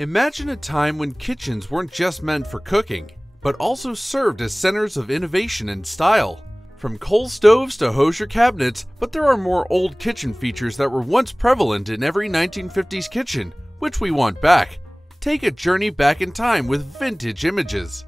Imagine a time when kitchens weren't just meant for cooking, but also served as centers of innovation and style. From coal stoves to Hoosier cabinets, but there are more old kitchen features that were once prevalent in every 1950s kitchen, which we want back. Take a journey back in time with vintage images.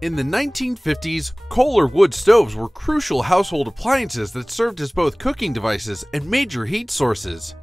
In the 1950s, coal or wood stoves were crucial household appliances that served as both cooking devices and major heat sources.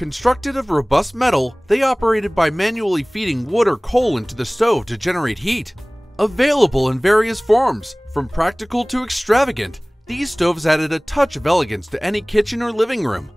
Constructed of robust metal, they operated by manually feeding wood or coal into the stove to generate heat. Available in various forms, from practical to extravagant, these stoves added a touch of elegance to any kitchen or living room.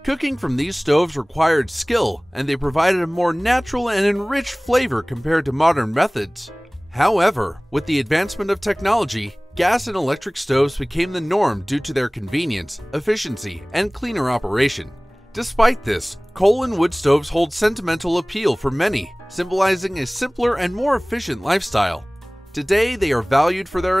Cooking from these stoves required skill, and they provided a more natural and enriched flavor compared to modern methods. However, with the advancement of technology, gas and electric stoves became the norm due to their convenience, efficiency, and cleaner operation. Despite this, coal and wood stoves hold sentimental appeal for many, symbolizing a simpler and more efficient lifestyle. Today, they are valued for their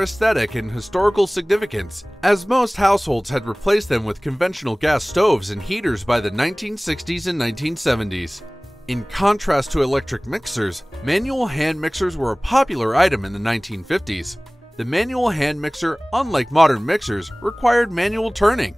aesthetic and historical significance, as most households had replaced them with conventional gas stoves and heaters by the 1960s and 1970s. In contrast to electric mixers, manual hand mixers were a popular item in the 1950s. The manual hand mixer, unlike modern mixers, required manual turning.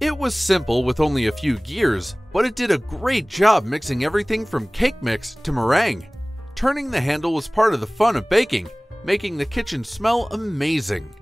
It was simple with only a few gears, but it did a great job mixing everything from cake mix to meringue. Turning the handle was part of the fun of baking, making the kitchen smell amazing.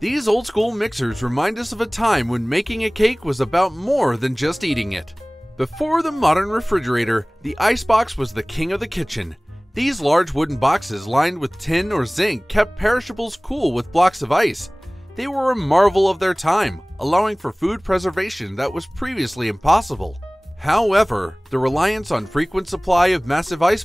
These old school mixers remind us of a time when making a cake was about more than just eating it. Before the modern refrigerator, the icebox was the king of the kitchen. These large wooden boxes lined with tin or zinc kept perishables cool with blocks of ice, they were a marvel of their time, allowing for food preservation that was previously impossible. However, the reliance on frequent supply of massive ice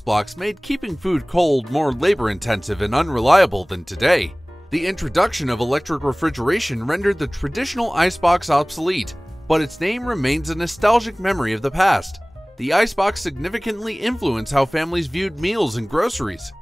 blocks made keeping food cold more labor intensive and unreliable than today. The introduction of electric refrigeration rendered the traditional icebox obsolete, but its name remains a nostalgic memory of the past. The icebox significantly influenced how families viewed meals and groceries.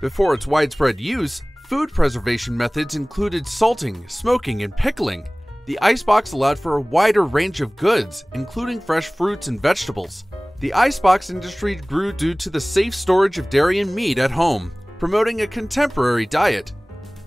Before its widespread use, Food preservation methods included salting, smoking, and pickling. The icebox allowed for a wider range of goods, including fresh fruits and vegetables. The icebox industry grew due to the safe storage of dairy and meat at home, promoting a contemporary diet.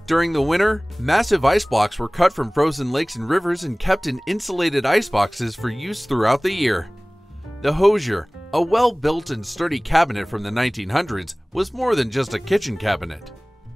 During the winter, massive ice blocks were cut from frozen lakes and rivers and kept in insulated iceboxes for use throughout the year. The Hoosier, a well-built and sturdy cabinet from the 1900s, was more than just a kitchen cabinet.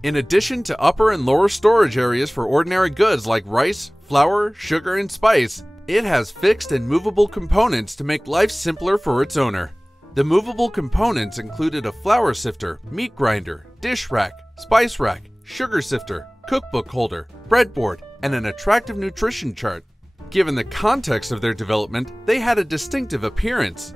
In addition to upper and lower storage areas for ordinary goods like rice, flour, sugar, and spice, it has fixed and movable components to make life simpler for its owner. The movable components included a flour sifter, meat grinder, dish rack, spice rack, sugar sifter, cookbook holder, breadboard, and an attractive nutrition chart. Given the context of their development, they had a distinctive appearance.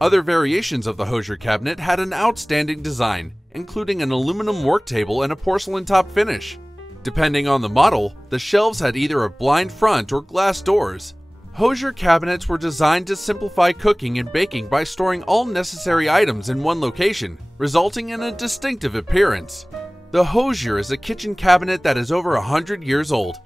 Other variations of the Hoosier cabinet had an outstanding design, including an aluminum work table and a porcelain top finish. Depending on the model, the shelves had either a blind front or glass doors. Hoosier cabinets were designed to simplify cooking and baking by storing all necessary items in one location, resulting in a distinctive appearance. The Hoosier is a kitchen cabinet that is over 100 years old.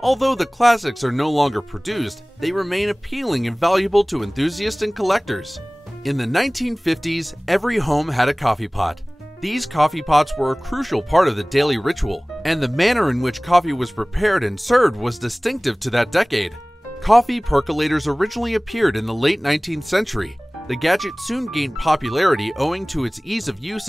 Although the classics are no longer produced, they remain appealing and valuable to enthusiasts and collectors. In the 1950s, every home had a coffee pot. These coffee pots were a crucial part of the daily ritual, and the manner in which coffee was prepared and served was distinctive to that decade. Coffee percolators originally appeared in the late 19th century. The gadget soon gained popularity owing to its ease of use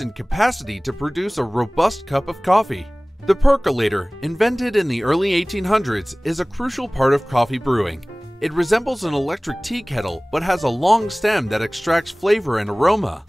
and capacity to produce a robust cup of coffee. The percolator, invented in the early 1800s, is a crucial part of coffee brewing. It resembles an electric tea kettle but has a long stem that extracts flavor and aroma.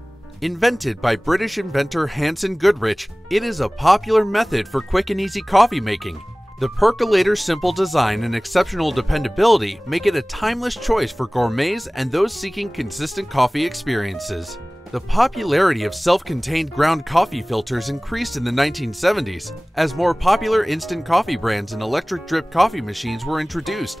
Invented by British inventor Hanson Goodrich, it is a popular method for quick and easy coffee making. The percolator's simple design and exceptional dependability make it a timeless choice for gourmets and those seeking consistent coffee experiences. The popularity of self-contained ground coffee filters increased in the 1970s as more popular instant coffee brands and electric drip coffee machines were introduced,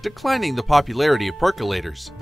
declining the popularity of percolators.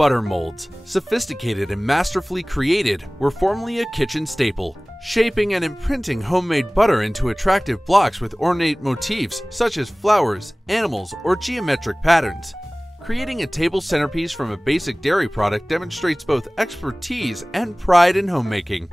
Butter molds, sophisticated and masterfully created, were formerly a kitchen staple, shaping and imprinting homemade butter into attractive blocks with ornate motifs such as flowers, animals, or geometric patterns. Creating a table centerpiece from a basic dairy product demonstrates both expertise and pride in homemaking.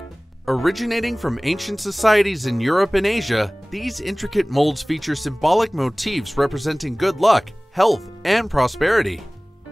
Originating from ancient societies in Europe and Asia, these intricate molds feature symbolic motifs representing good luck, health, and prosperity.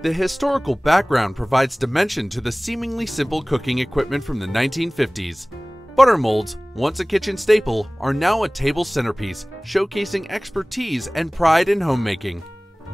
The historical background provides dimension to the seemingly simple cooking equipment from the 1950s. Butter molds, once a kitchen staple, are now a table centerpiece, showcasing expertise and pride in homemaking.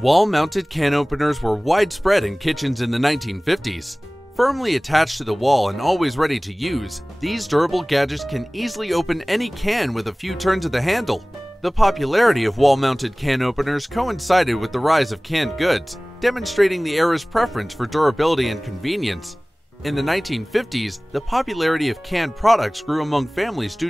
Wall-mounted can openers were widespread in kitchens in the 1950s. Firmly attached to the wall and always ready to use, these durable gadgets can easily open any can with a few turns of the handle. The popularity of wall-mounted can openers coincided with the rise of canned goods, demonstrating the era's preference for durability and convenience. In the 1950s, the popularity of canned products grew among families due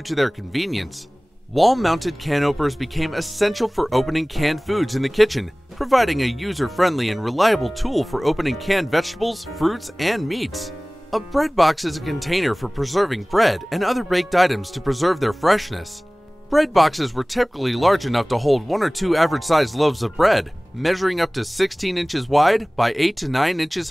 to their convenience. Wall-mounted can openers became essential for opening canned foods in the kitchen, providing a user-friendly and reliable tool for opening canned vegetables, fruits, and meats. A bread box is a container for preserving bread and other baked items to preserve their freshness. Bread boxes were typically large enough to hold one or two average-sized loaves of bread, measuring up to 16 inches wide by 8 to 9 inches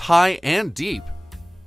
high and deep.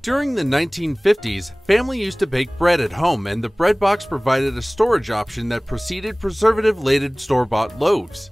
During the 1950s, family used to bake bread at home and the bread box provided a storage option that preceded preservative-laden store-bought loaves.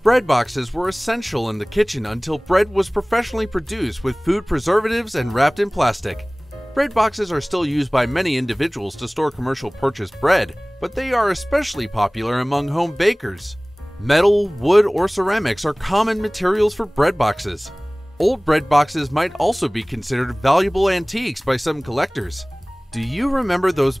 Bread boxes were essential in the kitchen until bread was professionally produced with food preservatives and wrapped in plastic. Bread boxes are still used by many individuals to store commercial purchased bread, but they are especially popular among home bakers. Metal, wood, or ceramics are common materials for bread boxes. Old bread boxes might also be considered valuable antiques by some collectors. Do you remember those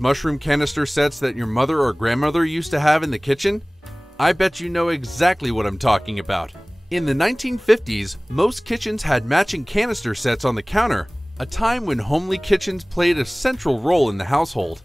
mushroom canister sets that your mother or grandmother used to have in the kitchen? I bet you know exactly what I'm talking about. In the 1950s, most kitchens had matching canister sets on the counter, a time when homely kitchens played a central role in the household.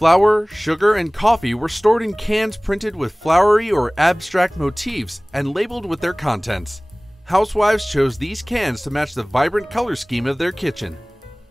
Flour, sugar, and coffee were stored in cans printed with flowery or abstract motifs and labeled with their contents. Housewives chose these cans to match the vibrant color scheme of their kitchen.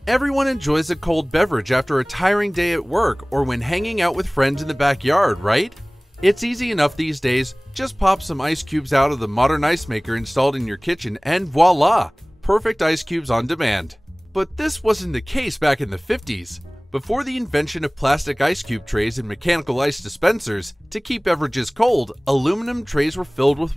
Everyone enjoys a cold beverage after a tiring day at work or when hanging out with friends in the backyard, right? It's easy enough these days, just pop some ice cubes out of the modern ice maker installed in your kitchen and voila! Perfect ice cubes on demand. But this wasn't the case back in the 50s. Before the invention of plastic ice cube trays and mechanical ice dispensers, to keep beverages cold, aluminum trays were filled with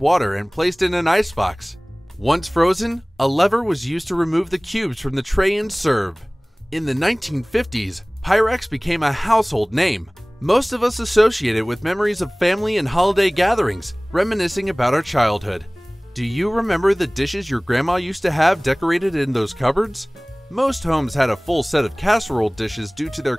water and placed in an icebox. Once frozen, a lever was used to remove the cubes from the tray and serve. In the 1950s, Pyrex became a household name. Most of us associate it with memories of family and holiday gatherings, reminiscing about our childhood. Do you remember the dishes your grandma used to have decorated in those cupboards? Most homes had a full set of casserole dishes due to their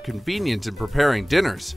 convenience in preparing dinners.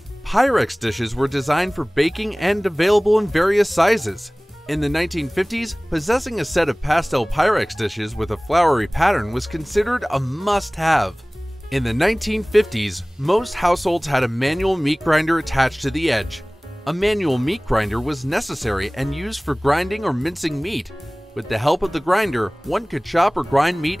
Pyrex dishes were designed for baking and available in various sizes. In the 1950s, possessing a set of pastel Pyrex dishes with a flowery pattern was considered a must-have. In the 1950s, most households had a manual meat grinder attached to the edge. A manual meat grinder was necessary and used for grinding or mincing meat. With the help of the grinder, one could chop or grind meat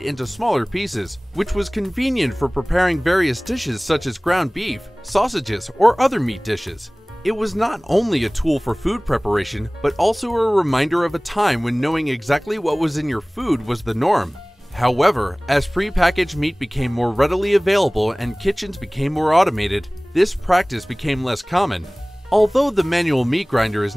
into smaller pieces, which was convenient for preparing various dishes such as ground beef, sausages, or other meat dishes. It was not only a tool for food preparation, but also a reminder of a time when knowing exactly what was in your food was the norm. However, as prepackaged meat became more readily available and kitchens became more automated, this practice became less common. Although the manual meat grinder is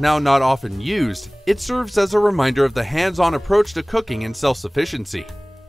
now not often used, it serves as a reminder of the hands-on approach to cooking and self-sufficiency.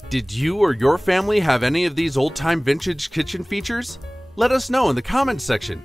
Did you or your family have any of these old-time vintage kitchen features? Let us know in the comments section.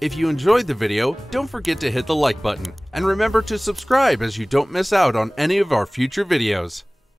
If you enjoyed the video, don't forget to hit the like button, and remember to subscribe as you don't miss out on any of our future videos.